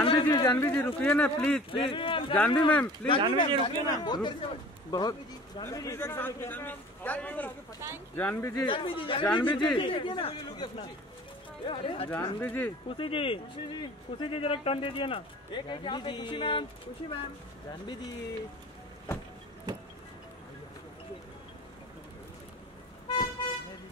जानवी जी जानवी जी रुकिए ना please please Janhvi ma'am please Janhvi ji रुकिए ना। बहुत। जानवी जी जानवी जी। जानवी जी। जानवी जी खुशी जी खुशी जी जरा टर्न दे दिए ना। Khushi ma'am Khushi ma'am. Janhvi ji.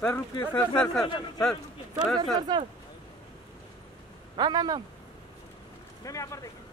Sir रुकिए sir sir sir sir sir sir sir ma'am ma'am ma'am ma'am यहाँ पर देखिए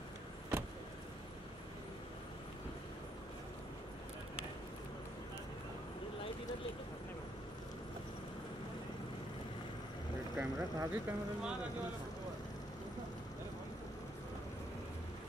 कैमरा आगे camera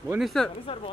Boney sir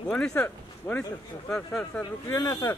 Boney sir Boney sir sir sir sir रुकिए ना सर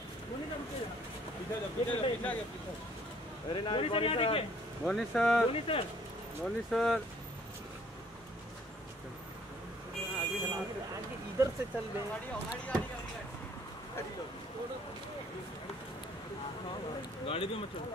बोनी सर यहाँ देखिए। Boney sir Boney sir. Boney sir इधर से चल गए गाड़ी भी मत चलो।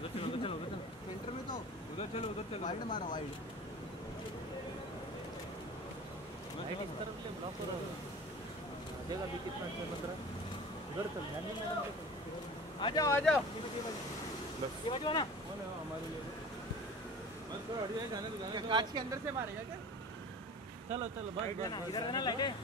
उधर चलो उधर चलो उधर चलो। सेंटर में तो। उधर चलो उधर चलो। वाइड मारा वाइड आ जाओ आ जाओ ये बाजू ना बस थोड़ा हट जाए जाने दो जाने दो कांच के अंदर से मारेगा क्या? चलो चलो बस। इधर देना लाइट।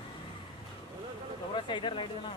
थोड़ा सा इधर लाइट देना।